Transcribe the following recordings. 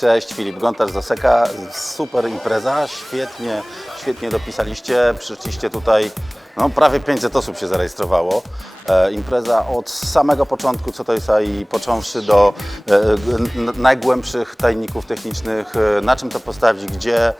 Cześć, Filip Gontarz z Oseka. Super impreza, świetnie, świetnie dopisaliście. Przyszliście tutaj, no prawie 500 osób się zarejestrowało. E, impreza od samego początku, co to jest AI, począwszy do e, najgłębszych tajników technicznych, e, na czym to postawić, gdzie e,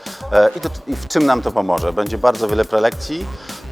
i, to, i w czym nam to pomoże. Będzie bardzo wiele prelekcji.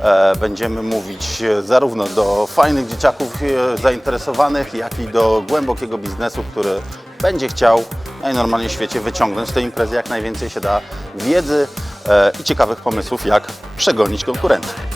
E, będziemy mówić e, zarówno do fajnych dzieciaków e, zainteresowanych, jak i do głębokiego biznesu, który będzie chciał najnormalniej w świecie wyciągnąć z tej imprezy jak najwięcej się da wiedzy e, i ciekawych pomysłów, jak przegonić konkurentów.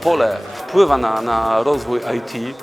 Opole wpływa na, na rozwój IT.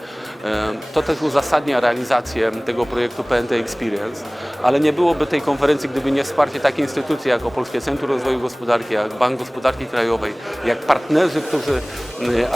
To też uzasadnia realizację tego projektu PNT Experience, ale nie byłoby tej konferencji, gdyby nie wsparcie takiej instytucji jak Opolskie Centrum Rozwoju Gospodarki, jak Bank Gospodarki Krajowej, jak partnerzy, którzy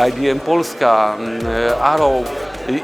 IBM Polska, Arrow,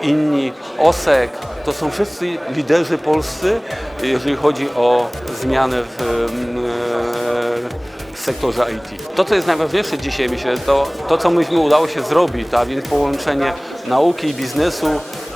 inni, OSEK, to są wszyscy liderzy polscy, jeżeli chodzi o zmiany w e, w sektorze IT. To, co jest najważniejsze dzisiaj, myślę, to, to co myśmy udało się zrobić, a więc połączenie nauki, biznesu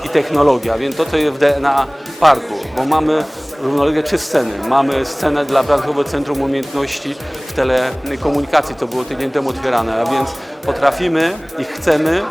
i technologii, a więc to, co jest w DNA Parku, bo mamy równolegle trzy sceny. Mamy scenę dla branżowego Centrum Umiejętności w telekomunikacji, co było tydzień temu otwierane, a więc potrafimy i chcemy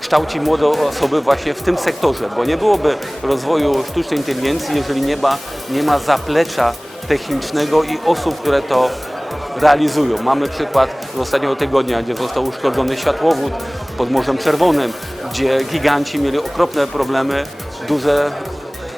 kształci młode osoby właśnie w tym sektorze, bo nie byłoby rozwoju sztucznej inteligencji, jeżeli nie ma, nie ma zaplecza technicznego i osób, które to realizują. Mamy przykład z ostatniego tygodnia, gdzie został uszkodzony światłowód pod Morzem Czerwonym, gdzie giganci mieli okropne problemy, duże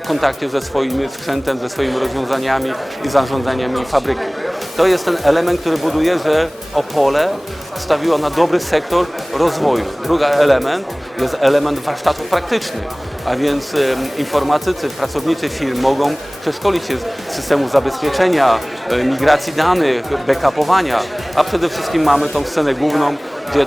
w kontakcie ze swoim sprzętem, ze swoimi rozwiązaniami i zarządzaniami fabryki. To jest ten element, który buduje, że Opole stawiło na dobry sektor rozwoju. Drugi element jest element warsztatów praktycznych, a więc informatycy, pracownicy firm mogą przeszkolić się z systemu zabezpieczenia, e, migracji danych, backupowania, a przede wszystkim mamy tą scenę główną, gdzie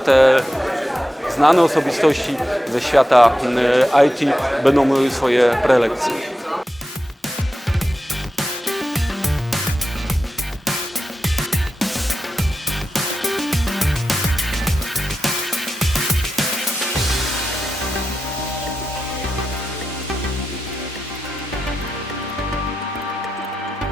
te znane osobistości ze świata IT będą miały swoje prelekcje.